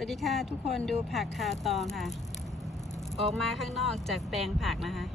วัสดีค่ะทุกคนดูผักคาวตองค่ะ ออกมาข้างนอกจากแปลงผักนะคะ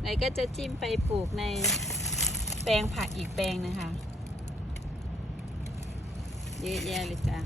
ไหนก็จะจิ้มไปปลูกในแปลงผักอีกแปลงนะคะเยอะแยะเลยจ้ะ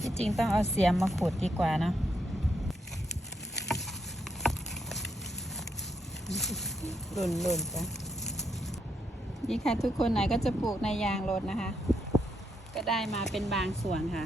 ที่จริงต้องเอาเสียมมาขุดดีกว่าเนะ หล่นหล่นจ้ะนี่ค่ะทุกคนไหนก็จะปลูกในยางรถนะคะ ก็ได้มาเป็นบางส่วนค่ะ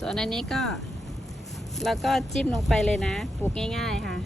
ส่วนอันนี้ก็แล้วก็จิ้มลงไปเลยนะ ปลูกง่ายๆค่ะ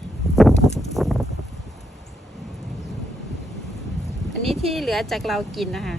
อันนี้ที่เหลือจากเรากินนะคะ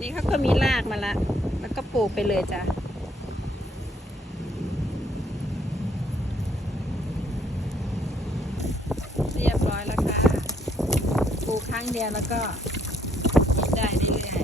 นี่เขาก็มีรากมาละ แล้วก็ปลูกไปเลยจ้ะ เรียบร้อยแล้วค่ะูครั้งเดียวแล้วก็กินได้เรื่อย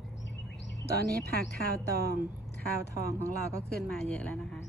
ๆ ตอนนี้ผักข้าวตองข้าวทองของเราก็ขึ้นมาเยอะแล้วนะคะ